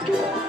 basketball.